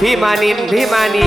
พี่มานิน พี่มานี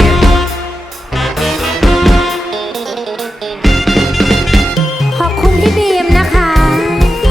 ขอบคุณพี่บีมนะคะ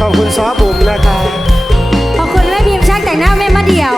ขอบคุณซอบุ๋มนะคะขอบคุณแม่บีมช่างแต่งหน้าแม่มาเดี่ยว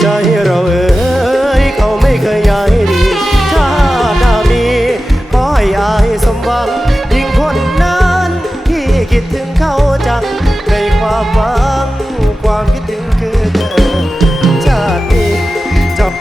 ใจเราเอ๋ยเขาไม่เคยย้ายดีชาติหน้ามีขอให้อายสมหวังยิ่งคนนั้นที่คิดถึงเขาจังในความหวังความ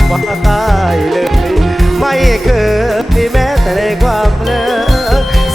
ว่าตายเลย ไม่เคยมีแม้แต่ในความเพลอ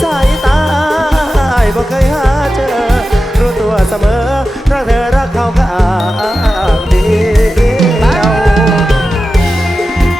สายตาอายบ่เคยหาเจอ รู้ตัวเสมอรักเธอรักเขาก็อ้างเดียว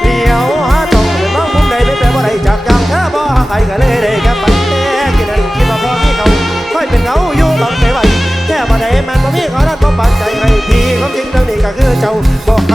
เดียวหาต้องเดินมองมุมใดไม่แปลว่าใดจากอย่างเธอบ่หาใครก็เลยได้แค่ปันแค่กินนั่นคิดว่าพอมีเขาค่อยเป็นเงาอยู่บางใจไหวแค่บ่ได้แมันบ่มีเขารักก็ปันใจให้ทีความจริงเรื่องนี้ก็คือเจ้าบอก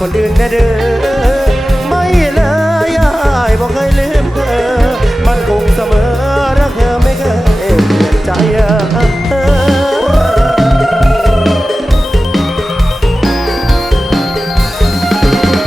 คนอื่นได้เด้อไม่เลยอายบอกเคยลืมเธอ มันคงเสมอรักเธอไม่เคยเปลี่ยนใจเออ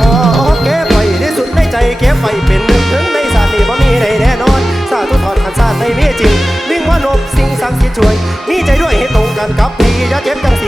ขอเก็บไว้สุดในใจเก็บไว้เป็นหนึ่งถึงในสานีบ่มีใดแน่นอน สาธุถอนขันสาไม่มีจริงวิ่งว่านบสิ่งสังสิช่วย มีใจด้วยให้ตรงกันกับพี่อย่าเจ็บจังสี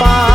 กั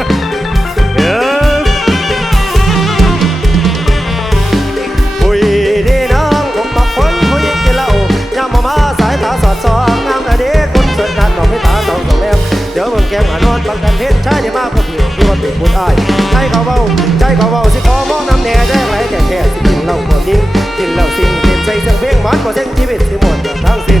นเพชรใช่ได้มากกว่าผิวที่ว่าเป็นบุญอ้ายใช่เขาเบาใช่เขาเบาสิขอมองน้ำแน่ได้ไรแก่แค่สิกินเหล้าหมดยิงกินเหล้าสิ่งเต็มใจเสียงเพลงมันกว่าเส้นชีวิตสิหมดทั้งสิ้น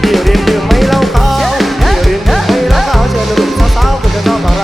เดี๋ยวเรียนดื่มไม่เหล้าขาวเดี๋ยวเรียนดื่มไม่เหล้าขาวเชิญหนุ่มสาวๆคุณจะชอบอะไร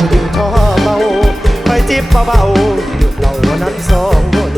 รักคนเรายิ่งชอบเมาไปจิบเบาๆหยุดเราวันนั้นสองคน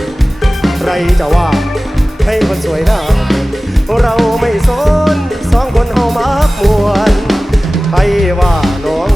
ใครจะว่าให้คนสวยหน้าเราไม่สนสองคนเฮามามวนใครว่าน้อง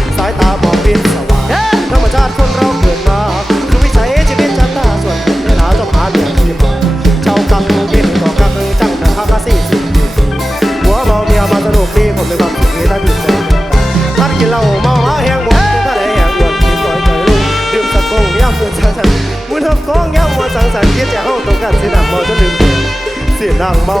นางเมา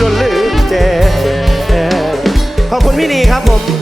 จนลืมแจขอบคุณพี่นีครับผม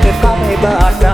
เกิดความให้บาดใจ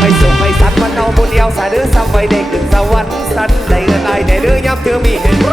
ไม่สุขไม่สันมันเอาบุญเดียวสาเรือซ้ำไว้เด็กถึงสวรรค์สันได้เงินไอได้เดือยับเธอมีเห็น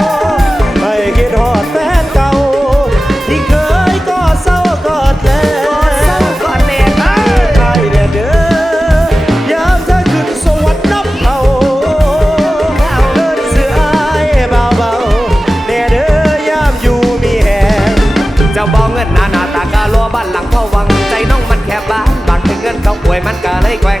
ยมันก็เลยแกว่ง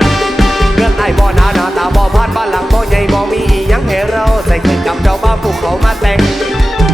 เรื่องไอ้บ่อนาหน้าตาบ่อพาดบ้านหลังบ่อใหญ่บ่มีอีหยังให้เราใส่ขึ้นกับเจ้าบ้าผู้เขามาแต่ง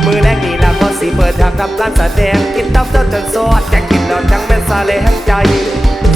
มือแรกนี่ละก็สิเปิดทางทำการแสดงกินตับเจ้าจนซอดแจกกินนอนจังแม่นซาเลยแห้งใจ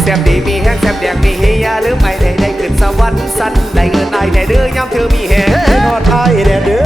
แซบดีมีแห้งแซบแดงมีเฮียหรือไม่ได้ได้ขึ้นสวรรค์สั้นได้เงินได้ได้เด้อยามเธอมีแหงนอดไอ้แด่เด้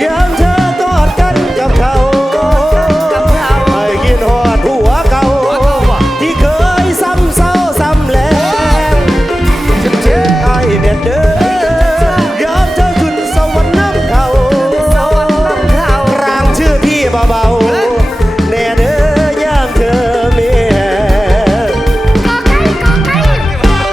อยามเธอตอดกันกับเขา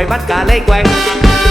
วยมันกะเลยแกวง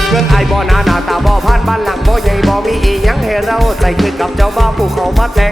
เพื่อนไอบ่หนาหน้าตาบ่ผ่านบ้านหลังบ่ใหญ่บ่มีอียังให้เราใจคืนกับเจ้าบ่ผู้เขามาแต่ง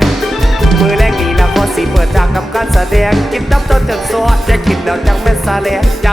มือแรงนี้ละก็สีเปิดจากกับการแสดงกินน้ำจนจนซอดจะกินแล้วจังแม่นซาแลใจ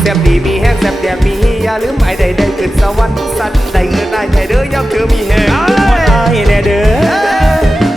แซ่บดีมีแห้งแซ่บแดงมีอย่าลืมไม่ได้ได้ขึ้นสวรรค์สันได้เงินได้ไทยเด้อย่ำเธอมีแห้งตายแน่เด้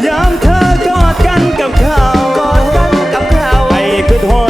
อย่มเธอกอดกันกับเขากอดกันกับเขาไอ้คือทอ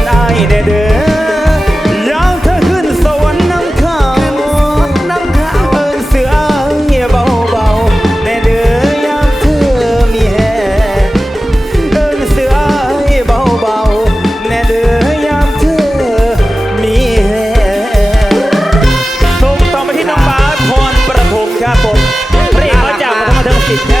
Yeah.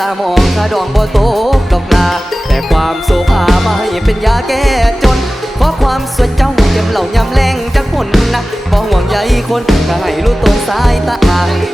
ตามองกระดองบ่โตกดอกลา แต่ความโศภามาให้เป็นยาแก้จน เพราะความสวยเจ้าเต็มเหล่ายำแรงจักคนนะบ่ห่วงใยคนก็ให้รู้ตนสายตา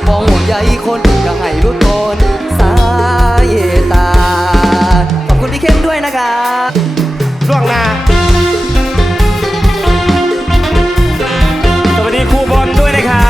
บ่ห่วงใยคนก็ให้รู้ตนสายตา ขอบคุณพี่เข้มด้วยนะครับล่วงหน้าสวัสดีครูบอลด้วยนะครั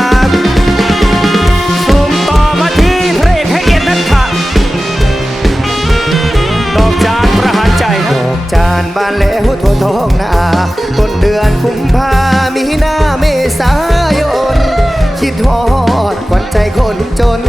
บานบ้านแล้วทั่วท้องนาต้นเดือนคุ้มพามีหน้าเมษายน คิดทอดขวัญใจคนจน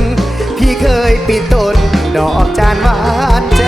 พี่เคยปิดตนดอกจานหวานใจ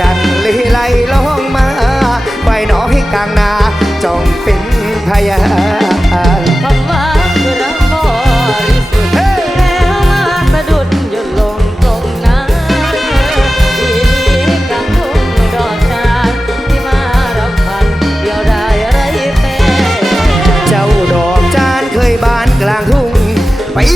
จันลีไลล่องมาไว้หนอให้กลางนาจองเป็น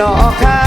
dog.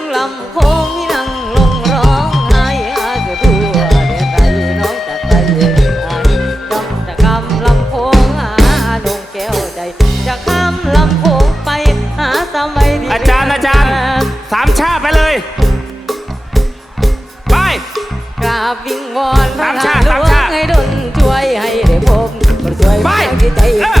day.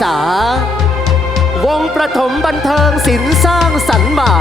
ษา วงประถมบันเทิงศิลสร้างสรรค์มา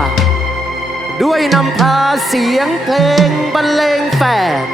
ด้วยนำพาเสียงเพลงบรรเลงแฝด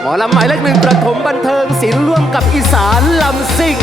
หมอลำหมายเลขหนึ่งประถมบันเทิงศิลร่วมกับอีสานลำซิ่ง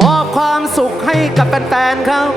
มอบความสุขให้กับแฟนๆครับ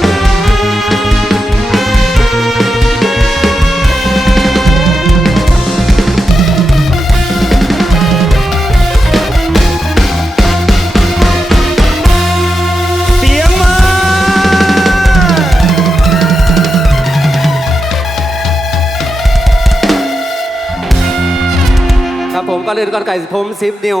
ก็เล่นก่อนไก่ผมซิปนิว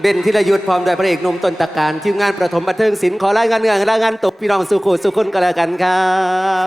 เบนธีรยุทธ์พร้อมด้วยพระเอกหนุ่มต้นตะการทีมงานประถมบันเทิงศิลป์ขอรายงานเงื่อนรายงานตกพี่น้องสุขุสุขุนกันแล้วกันครั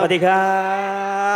สบวัสดีครั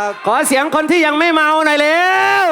บ ขอเสียงคนที่ยังไม่เมาหน่อยเร็ว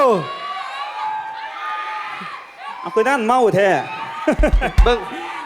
เอาคือนั่นเมาแท้เบิ้ง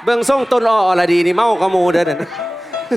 เบิ้งส่งต้นอ้ออรดีนี่เมากระมูเด้อนั่น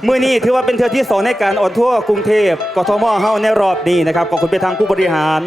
มื่อนี้ถือว่าเป็นเทือที่สองในการออนทัวร์กรุงเทพกทมเฮาในรอบนี้นะครับขอบคุณไปทางผู้บริหาร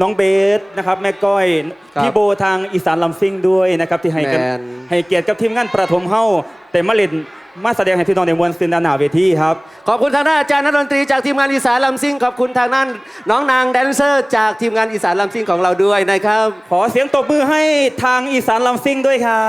น้องเบสนะครับแม่ก้อยครับ พี่โบทางอีสานลำซิ่งด้วยนะครับที่ให้กันแมน ให้เกียรติกับทีมงานประถมเฮาแต่มาเล่นมาแสดงให้พี่น้องในมวลซินดานหนาเวทีครับ ขอบคุณทางด้านอาจารย์นักดนตรีจากทีมงานอีสานลำซิ่งขอบคุณทางด้านน้องนางแดนเซอร์จากทีมงานอีสานลำซิ่งของเราด้วยนะครับขอเสียงตบมือให้ทางอีสานลำซิ่งด้วยครั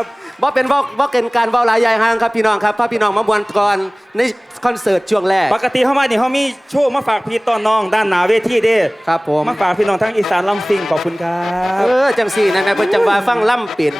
บว่าเป็นว่าว่าเป็นการเว้าหลายยายห่างครับพี่น้องครับพาพี่น้องมาบวนก่อนใน คอนเสิร์ตช่วงแรก ปกติเขามาเนี่ยเขามีโชว์มาฝากพี่ตอนน้องด้านหนาเวทีเด้ครับผม มาฝากพี่น้องทั้งอีสานลำซิงขอบคุณครับเออจังสี่นะแม่เพิ่นจังว่าฟังล่ำปิ่น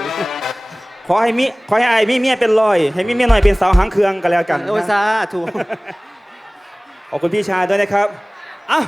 ขอให้มิขอให้ไอ้ายมีเมียเป็นลอยให้มีเมียหน่อยเป็นสาวหางเครืองกันแล้วกันโอ้ยนะ สาธุ ขอบคุณพี่ชายด้วยนะครับเอ่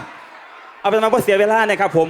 เอาเป็นมาเพื่อเสียเวลานะครับผม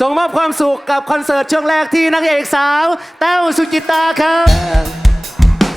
ส่งมอบความสุขกับคอนเสิร์ตช่วงแรกที่นักเอกสาวแต้วสุจิตาครับ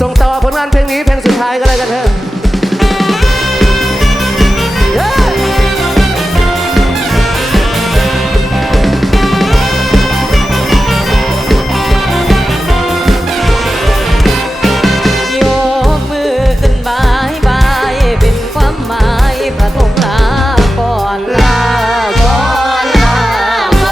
ส่งต่อผลงานเพลงนี้เพลงสุดท้ายก็แล้วกันเถอะ Yeah.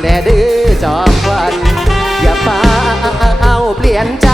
แน่ดื้อจอมวัน อย่าฟาเอาเปลี่ยนใจ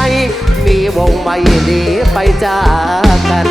มีวงไม่ดีไปจากกัน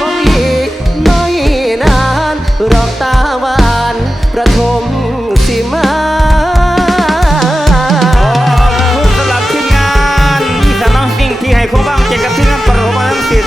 ก็อีกไม่นานรอกตาวานประทมสิมาทุกสำหรับทีมงานที่สามารถสิ่งที่ให้คบ้างเก่ยวกับที่นั่นประโลมทั้งสิ้น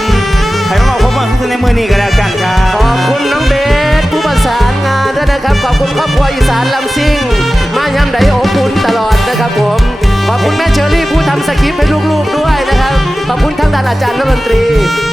ให้มาคบ้างทุกในมือนี้ก็แล้วกันครับ ขอบคุณน้องเบสผู้ประสานงานด้วยนะครับ ขอบคุณครอบครัวอีสานลำซี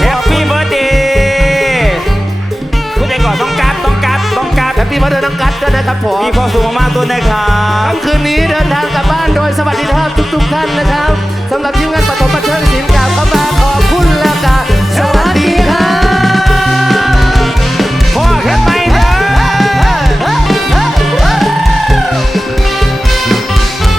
แฮปปี้เบิร์ดเคุณใจก่อนต้องการต้องการดต้องการแฮปปี้มาเดินน้องกัดด้วยนะครับผมมีความสุขมากๆด้วยนะครับค่ำคืนนี้เดินทางกลับบ้านโดยสวัสดีภาพทุก ๆ ท่านนะครับสำหรับทีมงานปฐมบันเทิ